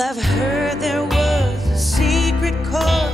I've heard there was a secret chord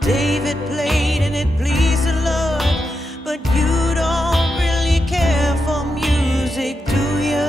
David played and it pleased the Lord. But you don't really care for music, do you?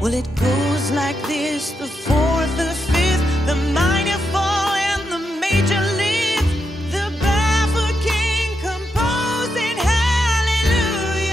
Well, it goes like this the fourth, the fifth, the minor fall, and the major lift. The barefoot king composing hallelujah.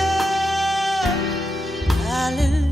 Hallelujah.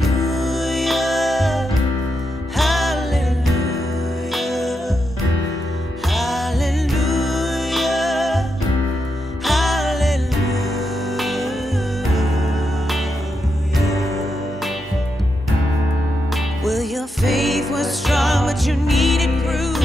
Well, your faith was strong, but you needed proof.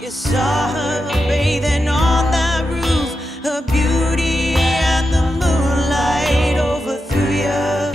You saw her bathing on that roof, her beauty and the moonlight overthrew you.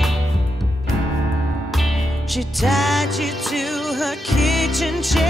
She tied you to her kitchen chair.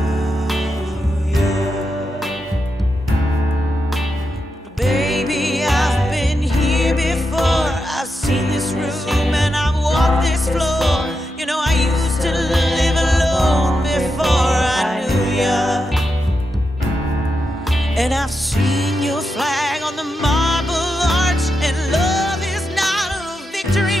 I've seen your flag on the marble arch. And love is not a victory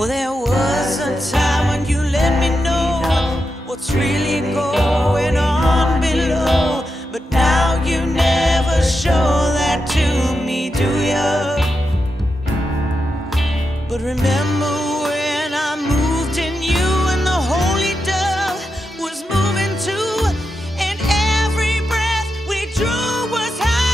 Well, there was a time when you let me know what's really going on below. But now you never show that to me, do you? But remember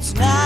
It's not.